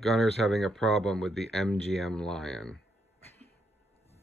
Gunner's having a problem with the MGM Lion.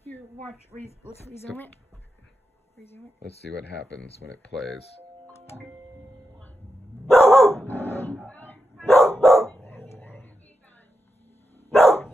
Here, watch. Re let's resume it. Resume it. Let's see what happens when it plays.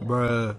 Bruh.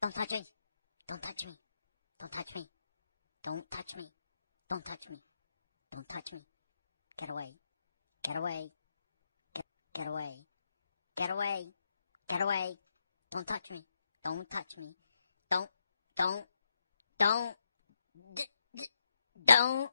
Don't touch me. Don't touch me. Don't touch me. Don't touch me. Don't touch me. Don't touch me. Get away. Get away. Get, get away. Get away. Get away. Don't touch me. Don't touch me. Don't, don't, don't, d- d- don't.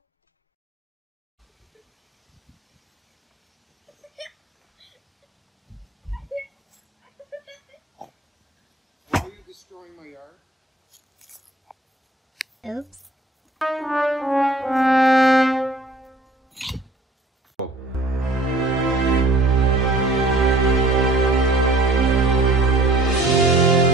Oops.